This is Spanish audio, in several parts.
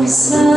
luz.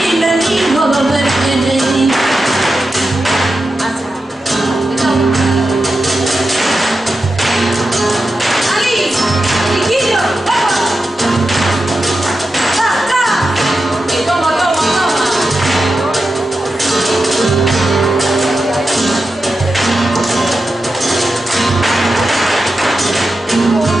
Oh.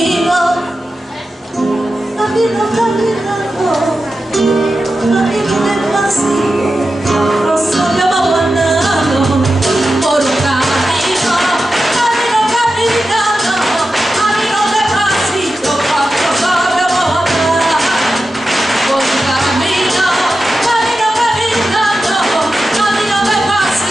Camino, camino, camino, camino, camino, camino,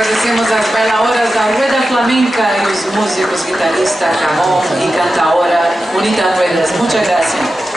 Agradecemos las bailadoras da Rueda Flamenca y los músicos guitarrista Ramón y cantadora Bonita Ruedas. Muchas gracias.